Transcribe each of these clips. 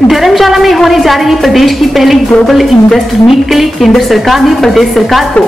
धर्मशाला में होने जा रही प्रदेश की पहली ग्लोबल इन्वेस्टर मीट के लिए केंद्र सरकार ने प्रदेश सरकार को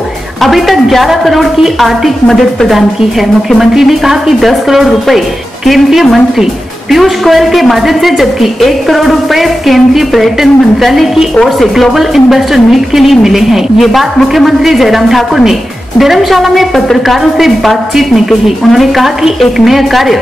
अभी तक 11 करोड़ की आर्थिक मदद प्रदान की है। मुख्यमंत्री ने कहा कि 10 करोड़ रुपए केंद्रीय मंत्री पीयूष गोयल के माध्यम से, जबकि एक करोड़ रुपए केंद्रीय पर्यटन मंत्रालय की ओर से ग्लोबल इन्वेस्टर मीट के लिए मिले हैं। ये बात मुख्यमंत्री जयराम ठाकुर ने धर्मशाला में पत्रकारों से बातचीत में कही। उन्होंने कहा कि एक नया कार्य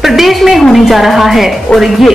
प्रदेश में होने जा रहा है और ये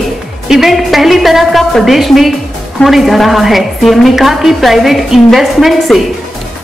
इवेंट पहली तरह का प्रदेश में होने जा रहा है। सीएम ने कहा कि प्राइवेट इन्वेस्टमेंट से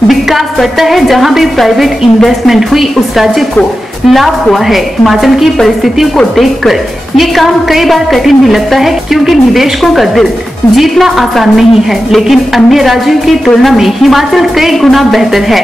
विकास बढ़ता है। जहाँ भी प्राइवेट इन्वेस्टमेंट हुई, उस राज्य को लाभ हुआ है। हिमाचल की परिस्थितियों को देखकर ये काम कई बार कठिन भी लगता है, क्योंकि निवेशकों का दिल जीतना आसान नहीं है। लेकिन अन्य राज्यों की तुलना में हिमाचल कई गुना बेहतर है।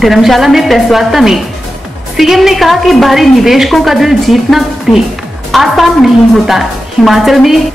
धर्मशाला में प्रेस वार्ता में सीएम ने कहा कि बाहरी निवेशकों का दिल जीतना भी आसान नहीं होता। हिमाचल में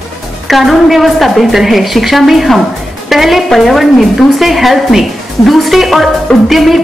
कानून व्यवस्था बेहतर है। शिक्षा में हम पहले पर्यावरण में, दूसरे हेल्थ में, दूसरे और उद्यमी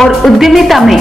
और उद्यमिता में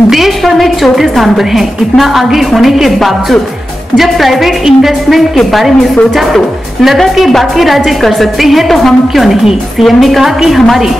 देश भर में चौथे स्थान पर हैं। इतना आगे होने के बावजूद जब प्राइवेट इन्वेस्टमेंट के बारे में सोचा तो लगा कि बाकी राज्य कर सकते हैं तो हम क्यों नहीं? सीएम ने कहा कि हमारी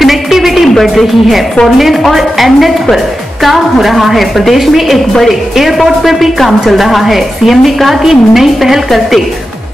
कनेक्टिविटी बढ़ रही है। फोरलेन और एननेट पर काम हो रहा है। प्रदेश में एक बड़े एयरपोर्ट पर भी काम चल रहा है। सीएम ने कहा कि नई पहल करते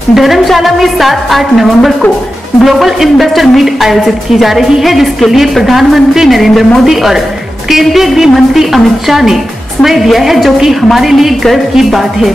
धर्मशाला में 7-8 नवंबर को ग्लोबल इन्वेस्टर मीट आयोजित की जा रही है, जिसके लिए प्रधानमंत्री नरेंद्र मोदी और केंद्रीय गृह मंत्री अमित शाह ने समय दिया है, जो कि हमारे लिए गर्व की बात है।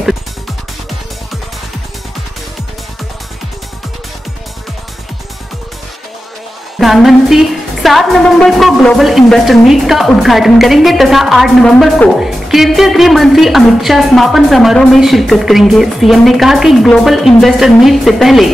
प्रधानमंत्री 7 नवंबर को ग्लोबल इन्वेस्टर मीट का उद्घाटन करेंगे तथा आठ नवंबर को केंद्रीय गृह मंत्री अमित शाह समापन समारोह में शिरकत करेंगे। सीएम ने कहा कि ग्लोबल इन्वेस्टर मीट से पहले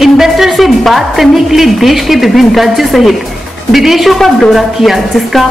इन्वेस्टर से बात करने के लिए देश के विभिन्न राज्य सहित विदेशों का दौरा किया, जिसका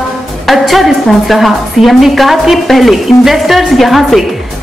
अच्छा रिस्पॉन्स रहा। सीएम ने कहा कि पहले इन्वेस्टर्स यहाँ से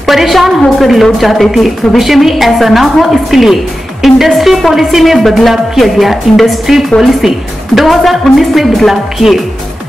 परेशान होकर लौट जाते थे। भविष्य में ऐसा ना हो, इसके लिए इंडस्ट्री पॉलिसी में बदलाव किया गया। इंडस्ट्री पॉलिसी 2019 में बदलाव किए।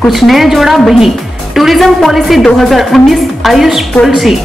कुछ नया जोड़ा वही। Tourism policy 2019 AYUSH policy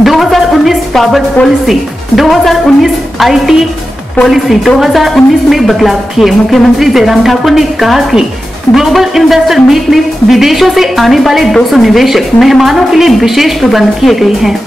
2019 power policy 2019 IT policy 2019 में बदलाव किए। मुख्यमंत्री जयराम ठाकुर ने कहा कि ग्लोबल इन्वेस्टर मीट में विदेशों से आने वाले 200 निवेशक मेहमानों के लिए विशेष प्रबंध किए गए हैं।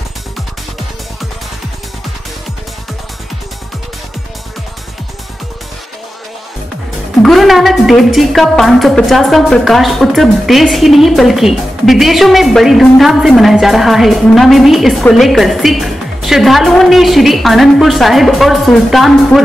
गुरु नानक देव जी का 550वां प्रकाश उत्सव देश ही नहीं बल्कि विदेशों में बड़ी धूमधाम से मनाया जा रहा है। ऊना में भी इसको लेकर सिख श्रद्धालुओं ने श्री आनंदपुर साहिब और सुल्तानपुर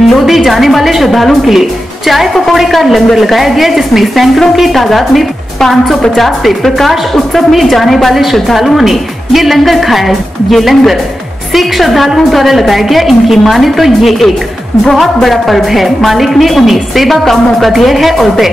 लोधी जाने वाले श्रद्धालुओं के लिए चाय पकौड़े का लंगर लगाया गया, जिसमें सैकड़ों की तादाद में 550 से प्रकाश उत्सव में जाने वाले श्रद्धालुओं ने ये लंगर खाया। ये लंगर सिख श्रद्धालुओं द्वारा लगाया गया इनकी माने तो ये एक बहुत बड़ा पर्व है। मालिक ने उन्हें सेवा का मौका दिया है और वे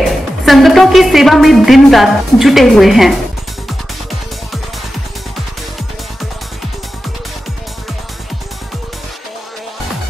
संगतों की सेवा में दिन रात जुटे हुए हैं।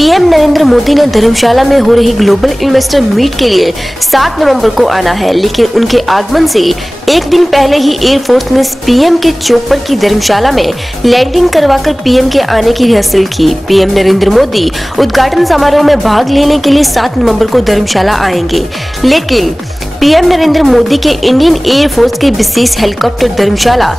पीएम नरेंद्र मोदी ने धर्मशाला में हो रही ग्लोबल इन्वेस्टर मीट के लिए 7 नवंबर को आना है, लेकिन उनके आगमन से एक दिन पहले ही एयरफोर्स ने पीएम के चोपर की धर्मशाला में लैंडिंग करवाकर पीएम के आने की रिहर्सल की। पीएम नरेंद्र मोदी उद्घाटन समारोह में भाग लेने के लिए 7 नवंबर को धर्मशाला आएँगे। लेकिन पीएम नरेंद्र मोदी के इंडियन एयरफोर्स के विशेष हेलीकॉप्टर धर्मशाला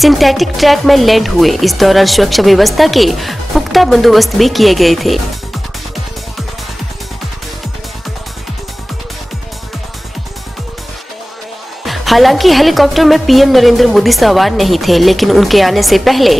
सिंथेटिक ट्रैक में लैंड हुए। इस दौरान सुरक्षा व्यवस्था के पुख्ता बंदोबस्त भी किए गए थे। हालाँकि हेलीकॉप्टर में पीएम नरेंद्र मोदी सवार नहीं थे, लेकिन उनके आने से पहले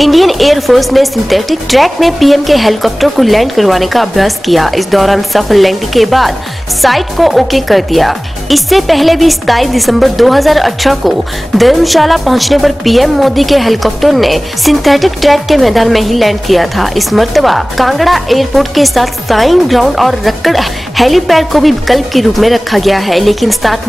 इंडियन एयरफोर्स ने सिंथेटिक ट्रैक में पीएम के हेलीकॉप्टर को लैंड करवाने का अभ्यास किया। इस दौरान सफल लैंडिंग के बाद साइट को ओके कर दिया। इससे पहले भी सताईस दिसंबर 2018 को धर्मशाला पहुँचने पर पीएम मोदी के हेलीकॉप्टर ने सिंथेटिक ट्रैक के मैदान में ही लैंड किया था। इस मरतबा कांगड़ा एयरपोर्ट के साथ साइन ग्राउंड और रक्कड़ हेलीपैड को भी विकल्प के रूप में रखा गया है, लेकिन सात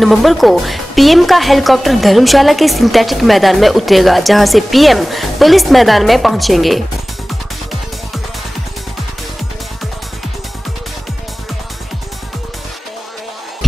नवंबर को पीएम का हेलीकॉप्टर धर्मशाला के सिंथेटिक मैदान में उतरेगा, जहाँ से पीएम पुलिस मैदान में पहुँचेंगे।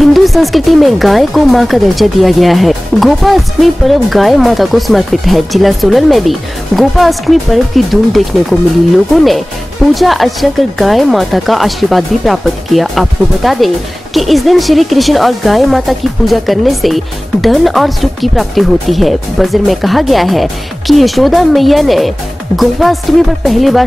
हिंदू संस्कृति में गाय को माँ का दर्जा दिया गया है। गोपाष्टमी पर्व गाय माता को समर्पित है। जिला सोलन में भी गोपाष्टमी पर्व की धूम देखने को मिली। लोगों ने पूजा अर्चना कर गाय माता का आशीर्वाद भी प्राप्त किया। आपको बता दें कि इस दिन श्री कृष्ण और गाय माता की पूजा करने से धन और सुख की प्राप्ति होती है। वज्र में कहा गया है कि यशोदा मैया ने गोपाष्टमी पर पहली बार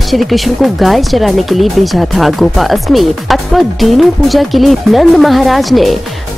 श्री कृष्ण को गाय चराने के लिए भेजा था। गोपाष्टमी अथवा डेनु पूजा के लिए नंद महाराज ने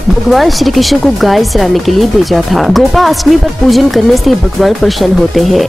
भगवान श्री कृष्ण को गाय चराने के लिए भेजा था। गोपा अष्टमी पर पूजन करने से भगवान प्रसन्न होते हैं।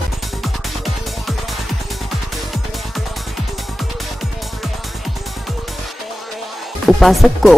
उपासक को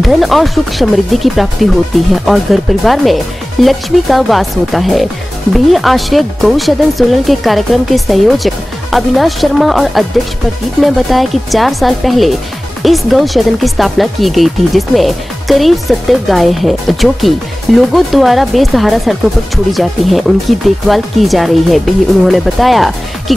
धन और सुख समृद्धि की प्राप्ति होती है और घर परिवार में लक्ष्मी का वास होता है। भी आश्रय गौ सदन सोलन के कार्यक्रम के संयोजक अविनाश शर्मा और अध्यक्ष प्रदीप ने बताया कि चार साल पहले इस गौ सदन की स्थापना की गई थी, जिसमें करीब सत्तर गाय हैं, जो कि लोगों द्वारा बेसहारा सड़कों पर छोड़ी जाती हैं। उनकी देखभाल की जा रही है। वही उन्होंने बताया कि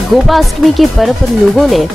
गोपाष्टमी के पर्व पर लोगों ने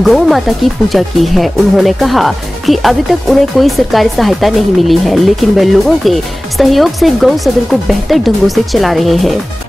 गौ माता की पूजा की है। उन्होंने कहा कि अभी तक उन्हें कोई सरकारी सहायता नहीं मिली है, लेकिन वे लोगों के सहयोग से गौ सदन को बेहतर ढंगों से चला रहे हैं।